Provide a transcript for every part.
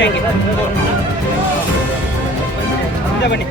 ಬಂದ್ರೆ ಹೆಂಗೆ ಮುಂದೆ ಬನ್ನಿ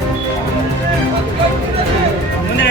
ಮುಂದೆ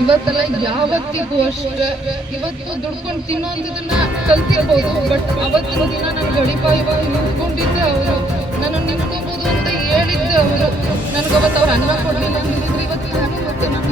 ಇವತ್ತೆಲ್ಲ ಯಾವತ್ತಿಗೂ ಅಷ್ಟೇ. ಇವತ್ತು ದುಡ್ಕೊಂಡು ತಿನ್ನೋಂಥದನ್ನ ಕಲ್ತಿರ್ಬೋದು, ಬಟ್ ಅವತ್ತಿನ ದಿನ ನಾನು ಅಡಿಪಾಯವಾಗಿ ನಿಂತ್ಕೊಂಡಿದ್ದೆ ಅವರು. ನಾನು ನಿಂತ್ಕೋಬೋದು ಅಂತ ಹೇಳಿದ್ದೆ ಅವರು. ನನಗೆ ಅವತ್ತು ಅವ್ರು ಅನ್ನ ಕೊಡಲಿಲ್ಲ ಅಂದಿದ್ರೆ ಇವತ್ತು ನಾನು ಮತ್ತೆ ನನ್ನ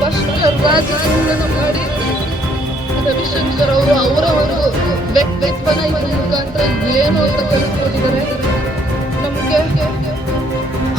ಫಸ್ಟ್ ರಾಜಕೀಯ ರವಿಶಂಕರ್ ಅವರು ಅವರ ಒಂದು ವ್ಯಕ್ತಿತ್ವನ ಇದ್ರ ಮುಖಾಂತರ ಏನು ಅಂತ ಕಲಿಸ್ಕೊಟ್ಟಿದ್ದಾರೆ ನಮಗೆ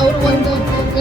ಅವರು ಒಂದು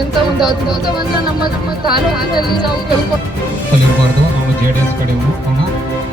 ಎಂತ ಒಂದು ಅದ್ಭುತವನ್ನ ನಮ್ಮ ನಮ್ಮ ತಾಲೂಕಿನಲ್ಲಿ ನಾವು ಕಳ್ಕೊಂಡು ಇರಬಾರ್ದು ಅವನು ಜೆ ಡಿ ಎಸ್ ಕಡೆಯವನು ಅವನ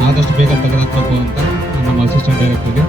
ಆದಷ್ಟು ಬೇಗ ತೆಗೆದಾಕಬೇಕು ಅಂತ ನಮ್ಮ ಅಸಿಸ್ಟೆಂಟ್ ಡೈರೆಕ್ಟರ್ಗೆ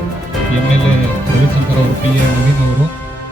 ಎಂ ಎಲ್ ಎ ರವಿಶಂಕರ್ ಅವರು ಪಿ ಎ ನವೀನ್ ಅವರು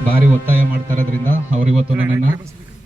ಭಾರಿ ಒತ್ತಾಯ ಮಾಡ್ತಾ ಇರೋದ್ರಿಂದ ಅವ್ರು ಇವತ್ತು ನನ್ನನ್ನು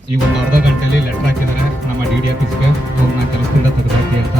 ಈ ಒಂದು ಅರ್ಧ ಗಂಟೆಯಲ್ಲಿ ಲೆಟರ್ ಹಾಕಿದ್ದಾರೆ. ನಮ್ಮ ಡಿ ಡಿ ಆಫೀಸ್ಗೆ ಅವ್ರನ್ನ ಕೆಲಸದಿಂದ ತೆಗೆದಾಕಿ ಅಂತ.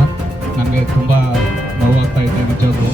ನಮಗೆ ತುಂಬ ನೋವಾಗ್ತಾ ಇದೆ ನಿಜವಾಗ್ಲು.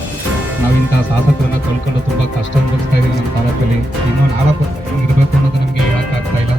ನಾವು ಇಂಥ ಶಾಸಕರನ್ನ ಕಳ್ಕೊಂಡು ತುಂಬ ಕಷ್ಟ ಅನುಭವಿಸ್ತಾ ಇದ್ದೀವಿ ನಮ್ಮ ತಾಲೂಕಲ್ಲಿ ಇನ್ನೂ ನಾಲ್ಕು ಇರಬೇಕು ಅನ್ನೋದು ನಮಗೆ ಹೇಳೋಕ್ಕಾಗ್ತಾ ಇಲ್ಲ.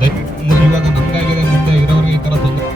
ದಯವಿಟ್ಟು ಇವಾಗ ನಮಗಾಗಿದೆ ಮುಂದೆ ಇರೋರಿಗೆ ಈ ಥರ ತೊಂದರೆ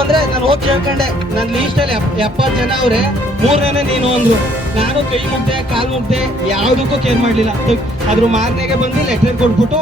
ಅಂದರೆ ನಾನು ಹೋಗಿ ಹೇಳ್ಕೊಂಡೆ ನಾನು ಎಪ್ಪತ್ತು ಜನ ಅವ್ರೆ ಮೂರನೇ ನೀನು ಅಂದ್ರು. ನಾನು ಕೈ ಮುಗ್ದೆ ಕಾಲು ಮುಗ್ದೆ ಯಾವುದಕ್ಕೂ ಕೇರ್ ಮಾಡಲಿಲ್ಲ. ಅದ್ರ ಮಾರನೆಗೆ ಬಂದು ಲೆಟರ್ ಕೊಟ್ಬಿಟ್ಟು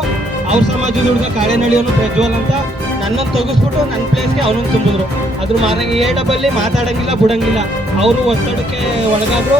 ಅವ್ರ ಸಮಾಜದ ಹುಡುಗ ನಡೆಯೋನು ಪ್ರಜ್ವಲ್ ಅಂತ ನನ್ನನ್ನು ತೆಗಿಸ್ಬಿಟ್ಟು ನನ್ನ ಪ್ಲೇಸ್ಗೆ ಅವನನ್ನು ತುಂಬಿದ್ರು. ಅದ್ರ ಮಾರನೆಗೆ ಏ ಡಬ್ಬಲ್ಲಿ ಮಾತಾಡಂಗಿಲ್ಲ, ಬಿಡಂಗಿಲ್ಲ. ಅವರು ಒತ್ತಡಕ್ಕೆ ಒಳಗಾದ್ರು.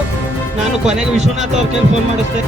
ನಾನು ಕೊನೆಗೆ ವಿಶ್ವನಾಥ್ ಅವ್ರ ಫೋನ್ ಮಾಡಿಸ್ದೆ.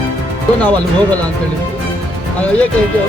ನಾವು ಅಲ್ಲಿ ಹೋಗಲ್ಲ ಅಂತ ಹೇಳಿ ಅದಕ್ಕೆ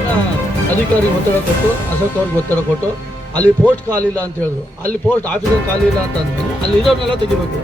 ಅಧಿಕಾರಿ ಒತ್ತಡ ಕೊಟ್ಟು, ಅಶೋಕ್ ಅವ್ರಿಗೆ ಒತ್ತಡ ಕೊಟ್ಟು ಅಲ್ಲಿ ಪೋಸ್ಟ್ ಖಾಲಿಲ್ಲ ಅಂತ ಹೇಳಿದ್ರು. ಅಲ್ಲಿ ಪೋಸ್ಟ್ ಆಫೀಸರ್ ಖಾಲಿ ಇಲ್ಲ ಅಂತ ಅಂದ್ಮೇಲೆ ಅಲ್ಲಿ ಇರೋರ್ನೆಲ್ಲ ತೆಗಿಬೇಕು.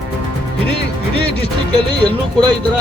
ಇಡೀ ಇಡೀ ಡಿಸ್ಟಿಕಲ್ಲಿ ಎಲ್ಲೂ ಕೂಡ ಈ ಥರ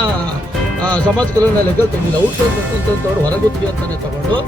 ಸಮಾಜ ಕಲ್ಯಾಣ ಲೆಕ್ಕ ತೆಗಿಲ್ಲ ಔಟ್ಸೋರ್ಸ್ ಅಂತಂತವ್ರು ಹೊರಗುತ್ತಿಗೆ ಅಂತಲೇ ತಗೊಂಡು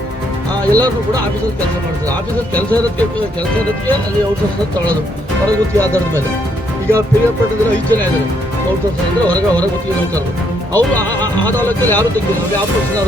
ಎಲ್ಲರೂ ಕೂಡ ಆಫೀಸರ್ ಕೆಲಸ ಮಾಡ್ತಾರೆ ಆಫೀಸರ್ ಕೆಲಸ ಇರೋದಕ್ಕೆ ಕೆಲಸ ಇರೋದಕ್ಕೆ ಅಲ್ಲಿ ಔಟ್ಸೋರ್ಸ್ ತಗೊಳ್ಳೋದು ಹೊರಗುತ್ತಿಗೆ ಆಧಾರದ ಮೇಲೆ. ಈಗ ಪಿರಿಯಪಟ್ಟಣದಲ್ಲಿ ಐದು ಜನ ಇದ್ದಾರೆ. ಔಟ್ಸೋರ್ಸ್ ಅಂದರೆ ಹೊರಗೆ, ಹೊರಗುತ್ತಿಗೆ ಹೋಗ್ತಾರೆ. ಅವರು ಆ ತಾಲೂಕಲ್ಲಿ ಯಾರು ತೆಗಿಲ್ಲ ಯಾವ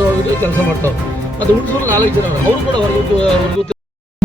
ಹೋಗಿದ್ರೆ ಕೆಲಸ ಮಾಡ್ತಾರೆ ಅದು ಉಳಿಸೋರು ನಾಲ್ಕು ಜನ ಅವರು ಕೂಡ ಹೊರಗುತ್ತಿ ಹೊರಗುತ್ತಿ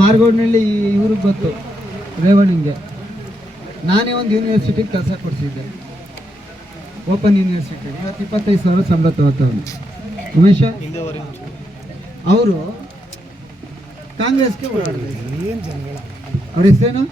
ಮಾರ್ಗೋಡ್ನಲ್ಲಿ ಇವ್ರಿಗೆ ಗೊತ್ತು ರೇವಣಿಗೆ ನಾನೇ ಒಂದು ಯೂನಿವರ್ಸಿಟಿಗೆ ಕೆಲಸ ಕೊಡಿಸಿದ್ದೆ. ಓಪನ್ ಯೂನಿವರ್ಸಿಟಿ ಇವತ್ತು ಇಪ್ಪತ್ತೈದು ಸಾವಿರ ಸಂಬಳ ತಗೋತಾವನು. ಉಮೇಶ? ಅವರು ಕಾಂಗ್ರೆಸ್ಗೆ ಅವ್ರ ಹೆಸರೇನು?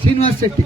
ಶ್ರೀನಿವಾಸ್ ಶೆಟ್ಟಿ.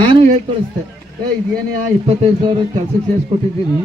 ನಾನು ಹೇಳ್ಕೊಳಿಸ್ದೆ. ಏ, ಇದೇನೇ ಇಪ್ಪತ್ತೈದು ಸಾವಿರ ಕೆಲಸಕ್ಕೆ ಸೇರಿಸ್ಕೊಟ್ಟಿದ್ದೀನಿ.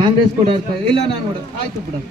ಕಾಂಗ್ರೆಸ್ ಕೂಡ ಇಲ್ಲ, ನಾನು ಆಯ್ತು ಬಿಡಪ್ಪ.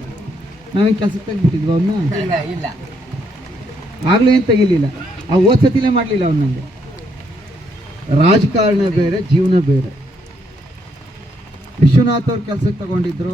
ನಾವೇನು ಕೆಲಸಕ್ಕೆ ತೆಗಿಬಿಟ್ಟಿದ್ವಿ ಅವನ್ನ ಇಲ್ಲ ಆಗಲೂ ಏನು ತೆಗಿಲಿಲ್ಲ? ಆ ಓದ್ಸತಿಲೇ ಮಾಡ್ಲಿಲ್ಲ ಅವ್ನು ನನಗೆ ರಾಜಕಾರಣ ಬೇರೆ ಜೀವನ ಬೇರೆ. ವಿಶ್ವನಾಥ್ ಅವ್ರ ಕೆಲಸಕ್ಕೆ ತಗೊಂಡಿದ್ರು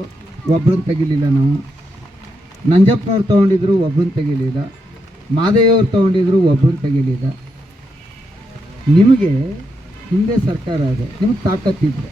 ಒಬ್ರನ್ನ ತೆಗಿಲಿಲ್ಲ ನಾವು. ನಂಜಪ್ಪನವ್ರು ತಗೊಂಡಿದ್ರು ಒಬ್ರನ್ನ ತೆಗಿಲಿಲ್ಲ. ಮಾದೇವ್ರು ತಗೊಂಡಿದ್ರು ಒಬ್ರನ್ನ ತೆಗಿಲಿಲ್ಲ. ನಿಮಗೆ ಹಿಂದೆ ಸರ್ಕಾರ ಇದೆ ನಿಮ್ಗೆ ತಾಕತ್ತಿದ್ರೆ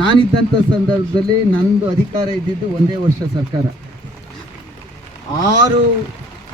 ನಾನಿದ್ದಂಥ ಸಂದರ್ಭದಲ್ಲಿ ನಂದು ಅಧಿಕಾರ ಇದ್ದಿದ್ದು ಒಂದೇ ವರ್ಷ ಸರ್ಕಾರ. ಆರು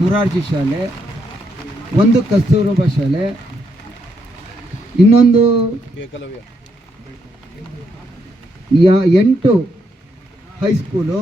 ಮುರಾರ್ಜಿ ಶಾಲೆ, ಒಂದು ಕಸ್ತೂರಬಾ ಶಾಲೆ, ಇನ್ನೊಂದು ಎಂಟು ಹೈಸ್ಕೂಲು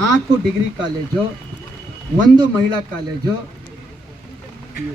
ನಾಲ್ಕು ಡಿಗ್ರಿ ಕಾಲೇಜು ಒಂದು ಮಹಿಳಾ ಕಾಲೇಜು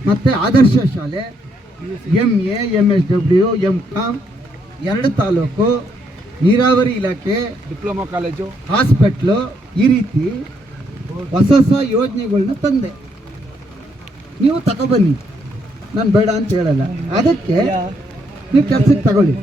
ಮತ್ತು ಆದರ್ಶ ಶಾಲೆ M A M S W M com ಎರಡು ತಾಲೂಕು ನೀರಾವರಿ ಇಲಾಖೆ ಡಿಪ್ಲೊಮಾ ಕಾಲೇಜು. ಹಾಸ್ಪಿಟ್ಲು ಈ ರೀತಿ ಹೊಸ ಹೊಸ ಯೋಜನೆಗಳನ್ನ ತಂದೆ. ನೀವು ತಗೊಬನ್ನಿ. ನಾನು ಬೇಡ ಅಂತ ಹೇಳಲ್ಲ. ಅದಕ್ಕೆ ನೀವು ಕೆಲ್ಸಕ್ಕೆ ತಗೊಳ್ಳಿ.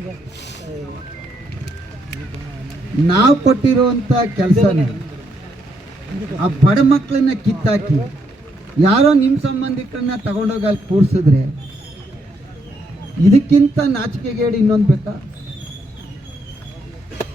ನಾವು ಕೊಟ್ಟಿರುವಂಥ ಕೆಲಸನೇ ಆ ಬಡ ಮಕ್ಕಳನ್ನ ಕಿತ್ತಾಕಿ ಯಾರೋ ನಿಮ್ಮ ಸಂಬಂಧಿಕರನ್ನ ತಗೊಂಡೋಗಿ ಅಲ್ಲಿ ಕೂರಿಸಿದ್ರೆ ಇದಕ್ಕಿಂತ ನಾಚಿಕೆಗೇಡು ಇನ್ನೊಂದು ಬೆಟ್ಟ.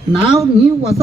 ನಾವು, ನೀವು ಹೊಸ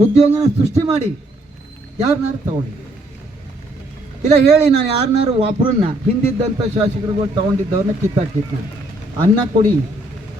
ಉದ್ಯೋಗನ ಸೃಷ್ಟಿ ಮಾಡಿ. ಯಾರನ್ನಾರು ತಗೊಳ್ಳಿ ಇಲ್ಲ, ಹೇಳಿ ನಾನು ಯಾರನ್ನಾರು ಒಬ್ಬರನ್ನ ಹಿಂದಿದ್ದಂಥ ಶಾಸಕರುಗಳು ತಗೊಂಡಿದ್ದವ್ರನ್ನ ಕಿತ್ತಾಕಿತ್ತು ನಾನು. ಅನ್ನ ಕೊಡಿ.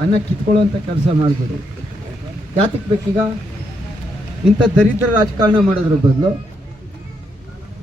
ಅನ್ನ ಕಿತ್ಕೊಳ್ಳುವಂಥ ಕೆಲಸ ಮಾಡಿಬಿಡಿ. ಯಾತಕ್ಕೆ ಬೇಕೀಗ? ಇಂಥ ದರಿದ್ರ ರಾಜಕಾರಣ ಮಾಡೋದ್ರ ಬದಲು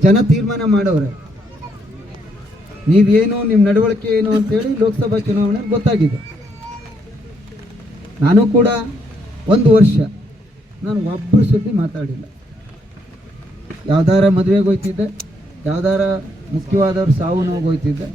ಜನ ತೀರ್ಮಾನ ಮಾಡೋರೆ. ನೀವೇನು ನಿಮ್ಮ ನಡವಳಿಕೆ ಏನು ಅಂತೇಳಿ ಲೋಕಸಭಾ ಚುನಾವಣೆ ಗೊತ್ತಾಗಿದೆ. ನಾನು ಕೂಡ ಒಂದು ವರ್ಷ ನಾನು ಒಬ್ಬರು ಸುದ್ದಿ ಮಾತಾಡಿಲ್ಲ. ಯಾವ್ದಾರ ಮದುವೆಗೆ ಹೋಯ್ತಿದ್ದೆ, ಯಾವ್ದಾರ ಮುಖ್ಯವಾದವ್ರು ಸಾವು ನೋವು ಹೋಯ್ತಿದ್ದೆ,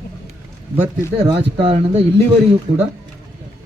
ಬರ್ತಿದ್ದೆ, ರಾಜಕಾರಣದ ಇಲ್ಲಿವರೆಗೂ ಕೂಡ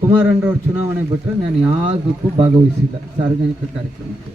ಕುಮಾರಣ್ಣವ್ರ ಚುನಾವಣೆ ಬಿಟ್ಟರೆ ನಾನು ಯಾವುದಕ್ಕೂ ಭಾಗವಹಿಸಿಲ್ಲ ಸಾರ್ವಜನಿಕ ಕಾರ್ಯಕ್ರಮಕ್ಕೆ.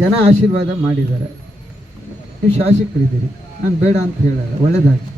ಜನ ಆಶೀರ್ವಾದ ಮಾಡಿದ್ದಾರೆ. ನೀವು ಶಾಸಕರಿದ್ದೀರಿ. ನಾನು ಬೇಡ ಅಂತ ಹೇಳಲ್ಲ ಒಳ್ಳೇದಾಗಿ